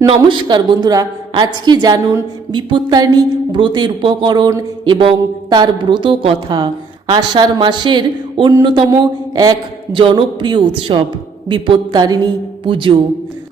নমস্কার বন্ধুরা, আজকে জানুন বিপত্তারিণী ব্রতের উপকরণ এবং তার ব্রত কথা। আষাঢ় মাসের অন্যতম এক জনপ্রিয় উৎসব, বিপত্তারিণী পুজো।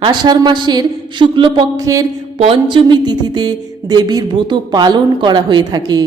আষাঢ় মাসের শুক্লপক্ষের পঞ্চমী তিথিতে দেবীর ব্রত পালন করা হয়ে থাকে।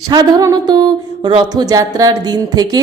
সাধারণত রথযাত্রার দিন থেকে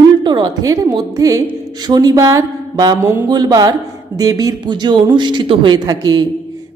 উল্টো রথের মধ্যে শনিবার বা মঙ্গলবার দেবীর পুজো অনুষ্ঠিত হয়ে থাকে।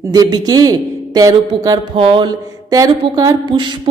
দেবীকে তেরো প্রকার ফল, তেরো প্রকার পুষ্প,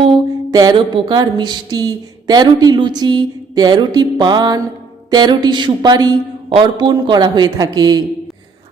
তেরো প্রকার মিষ্টি, তেরোটি লুচি, তেরোটি পান, তেরোটি সুপারি অর্পণ করা হয়ে থাকে।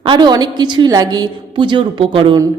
আরও অনেক কিছুই লাগে পুজোর উপকরণ।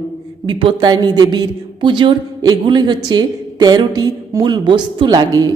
বিপত্তারিণী দেবীর পুজোর এগুলোই হচ্ছে তেরোটি মূল বস্তু লাগে।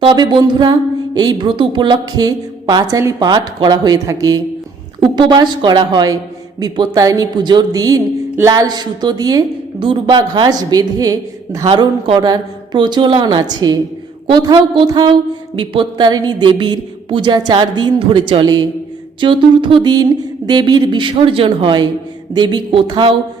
তবে বন্ধুরা, এই ব্রত উপলক্ষে পাঁচালি পাঠ করা হয়ে থাকে। উপবাস করা হয়। বিপত্তারিণী পুজোর দিন লাল সুতো দিয়ে দুর্বা ঘাস বেঁধে ধারণ করার প্রচলন আছে। কোথাও কোথাও বিপত্তারিণী দেবীর পূজা চার দিন ধরে চলে। চতুর্থ দিন দেবীর বিসর্জন হয়। দেবী কোথাও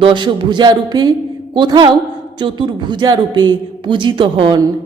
দশভুজা রূপে, কোথাও চতুর্ভুজা রূপে পূজিত হন।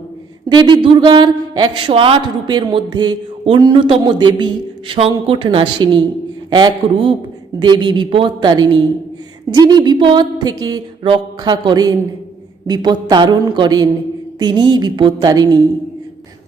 দেবী দুর্গার একশো আট রূপের মধ্যে অন্যতম দেবী সংকট নাশিনী এক রূপ দেবী বিপদ তারিণী যিনি বিপদ থেকে রক্ষা করেন, বিপদ তারণ করেন, তিনিই বিপদ তারিণী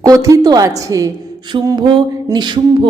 কথিত আছে, শুম্ভ, নিশুম্ভ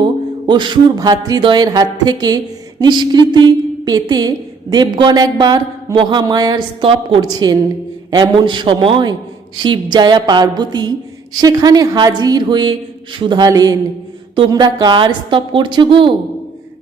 অসুর ভাতৃদয়ের হাত থেকে নিষ্কৃতি পেতে দেবগণ একবার মহামায়ার স্তব করছেন। এমন সময় শিবজায়া পার্বতী সেখানে হাজির হয়ে শুধালেন, তোমরা কার স্তব করছ গো?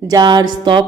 যার স্তব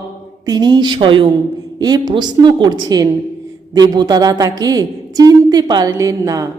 তিনি স্বয়ং এ প্রশ্ন করছেন। দেবতারা তাকে চিনতে পারলেন না।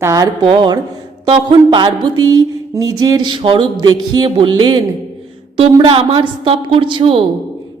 তারপর তখন পার্বতী নিজের স্বরূপ দেখিয়ে বললেন, তোমরা আমার স্তব করছ।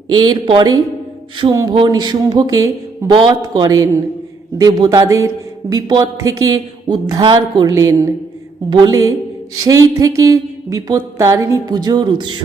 এরপরে শুম্ভ নিশুম্ভকে বধ করেন। দেবতাদের বিপদ থেকে উদ্ধার করলেন। বলে সেই থেকে বিপদ তারিণী পুজোর উৎস।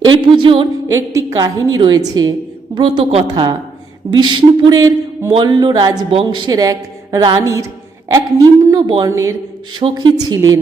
এই পুজোর একটি কাহিনী রয়েছে ব্রত কথা বিষ্ণুপুরের মল্ল রাজবংশের এক রানীর, এক নিম্ন বর্ণের সখী ছিলেন।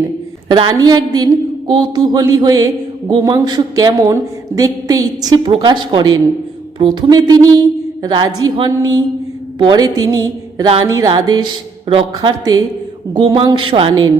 রানী একদিন কৌতূহলী হয়ে গোমাংস কেমন দেখতে ইচ্ছে প্রকাশ করেন। প্রথমে তিনি রাজি হননি, পরে তিনি রানীর আদেশ রক্ষার্থে গোমাংস আনেন।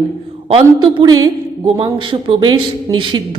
অন্তপুরে গোমাংস প্রবেশ নিষিদ্ধ।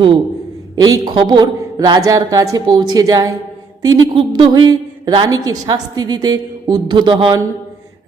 এই খবর রাজার কাছে পৌঁছে যায়। তিনি ক্ষুব্ধ হয়ে রানীকে শাস্তি দিতে উদ্ধত হন।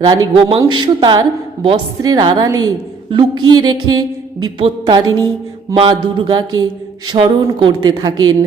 রানী গোমাংস তার বস্ত্রের আড়ালে লুকিয়ে রেখে বিপত্তারিণী মা দুর্গাকে স্মরণ করতে থাকেন।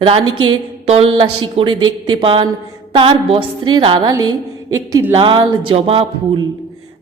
রানীকে তল্লাশি করে দেখতে পান। তার বস্ত্রের আড়ালে একটি লাল জবা ফুল।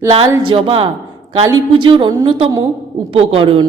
লাল জবা কালী অন্যতম উপকরণ।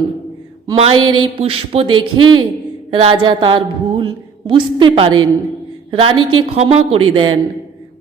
মায়ের এই পুষ্প দেখে রাজা তার ভুল বুঝতে পারেন। রানীকে ক্ষমা করে দেন।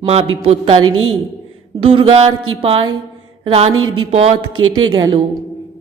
মা বিপত্তারিণী, দুর্গার কৃপায় রানীর বিপদ কেটে গেল।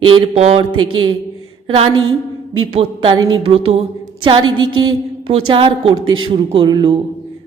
এরপর থেকে রানী বিপত্তারিণী ব্রত চারিদিকে প্রচার করতে শুরু করল।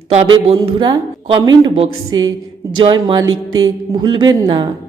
তবে বন্ধুরা কমেন্ট বক্সে জয় মা লিখতে ভুলবেন না।